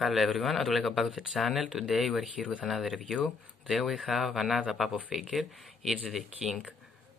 Hello everyone and welcome back to the channel. Today we're here with another review. Today we have another Papo figure. It's the King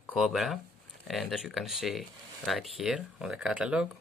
Cobra and as you can see right here on the catalog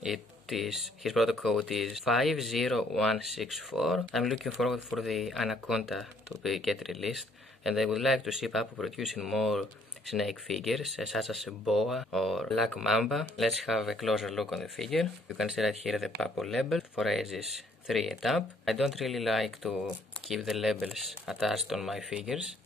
it is his product code is 50164. I'm looking forward for the Anaconda to be get released and I would like to see Papo producing more snake figures such as boa or black mamba. Let's have a closer look on the figure. You can see right here the Papo label for ages 3 and up. I don't really like to keep the labels attached on my figures.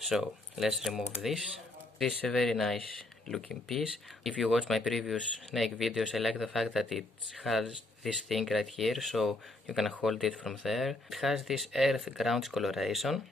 So let's remove this. This is a very nice looking piece. If you watch my previous snake videos, I like the fact that it has this thing right here, so you can hold it from there. It has this earth ground coloration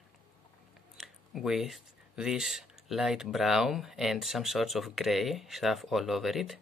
with this light brown and some sorts of grey stuff all over it.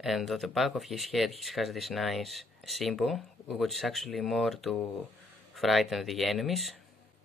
And on the back of his head, he has this nice symbol which is actually more to frighten the enemies.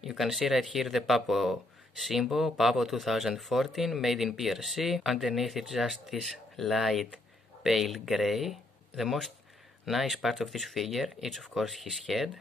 You can see right here the Papo symbol, Papo 2014, made in PRC. Underneath it just this light pale grey. The most nice part of this figure is of course his head.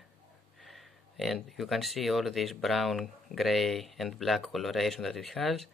And you can see all this brown, grey and black coloration that it has.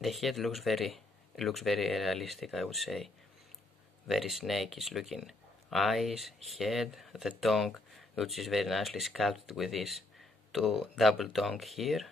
The head looks very looks very realistic I would say. Very snakish looking eyes, head, the tongue, which is very nicely sculpted with this two double tongue here.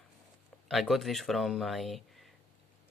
I got this from my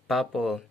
Papo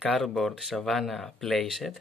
cardboard Savannah playset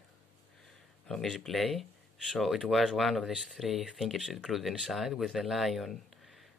from Easy Play. So it was one of these three figures included inside with the lion,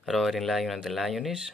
roaring lion and the lioness.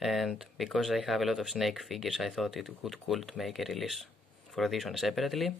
And because I have a lot of snake figures, I thought it would cool to make a release for this one separately.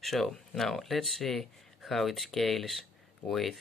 So now let's see how it scales with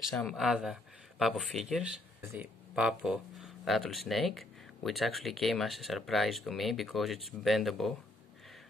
some other Papo figures. The Papo rattlesnake, which actually came as a surprise to me because it's bendable.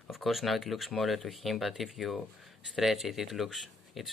Of course now it looks smaller to him, but if you stretch it, it looks it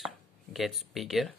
gets bigger.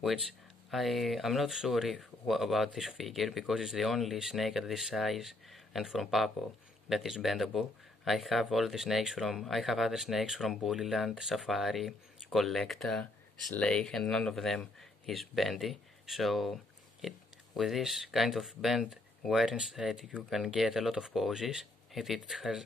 Which I am not sure if, about this figure because it's the only snake at this size and from Papo that is bendable. I have all the snakes from, I have other snakes from Bullyland, Safari, Collecta, Schleich, and none of them is bendy. So it, with this kind of bend wire inside you can get a lot of poses. It, it has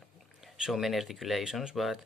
so many articulations, but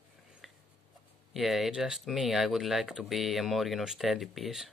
yeah, it's just me. I would like to be a more, you know, steady piece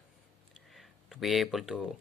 to be able to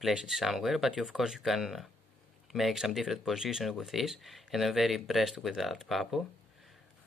place it somewhere, but of course you can make some different positions with this and I'm very impressed with that Papo.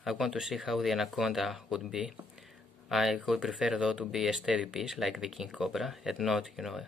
I want to see how the Anaconda would be. I would prefer though to be a steady piece like the King Cobra and not, you know,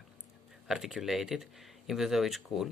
articulated, even though it's cool.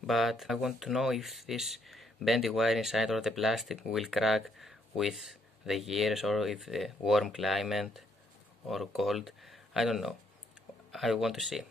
But I want to know if this bendy wire inside or the plastic will crack with the years or if the warm climate or cold. I don't know. I want to see.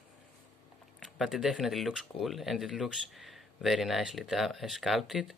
But it definitely looks cool and it looks very nicely sculpted.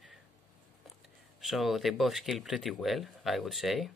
So they both scale pretty well, I would say.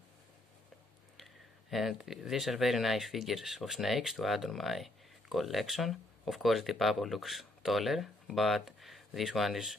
And these are very nice figures of snakes to add on my collection. Of course the Papo looks taller, but this one is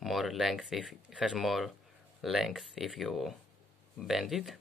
more length if has more length if you bend it.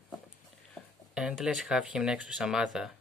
And let's have him next to some other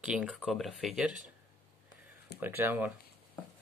King Cobra figures. For example,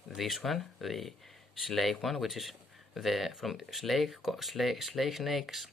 this one, the Schleich one, which is the from Schleich, Schleich, snakes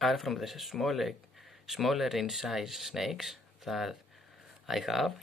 are from the smaller, smaller in size snakes that I have.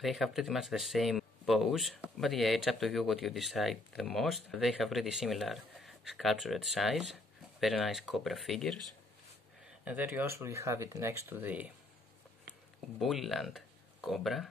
They have pretty much the same pose, but yeah, it's up to you what you decide the most. They have pretty similar sculptured size, very nice cobra figures. And there you also have it next to the Bullyland Cobra,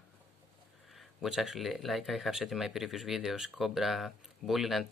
which actually, like I have said in my previous videos, Cobra Bullyland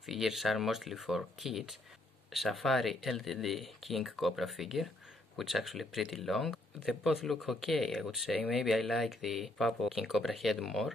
figures are mostly for kids. Safari LTD King Cobra figure, which is actually pretty long. They both look okay, I would say. Maybe I like the Papo King Cobra head more,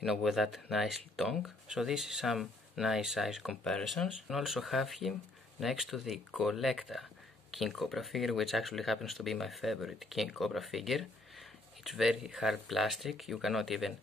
you know, with that nice tongue. So this is some nice size comparisons. And also have him next to the Collecta King Cobra figure, which actually happens to be my favorite King Cobra figure. It's very hard plastic. You cannot even.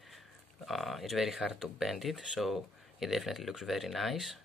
Uh, it's very hard to bend it, so it definitely looks very nice.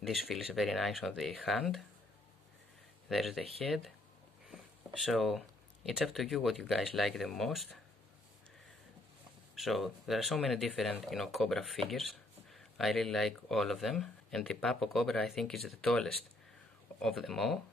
This feels very nice on the hand. There's the head. So it's up to you what you guys like the most. So there are so many different, you know, cobra figures. I really like all of them, and the Papo cobra I think is the tallest of them all.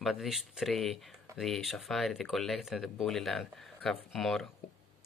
But these three, the Safari, the Collect, and the Bullyland, have more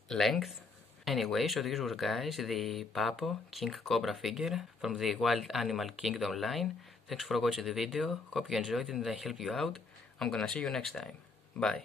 length. Anyway, so these were guys, the Papo King Cobra figure from the Wild Animal Kingdom line. Thanks for watching the video. Hope you enjoyed it and I helped you out. I'm gonna see you next time. Bye.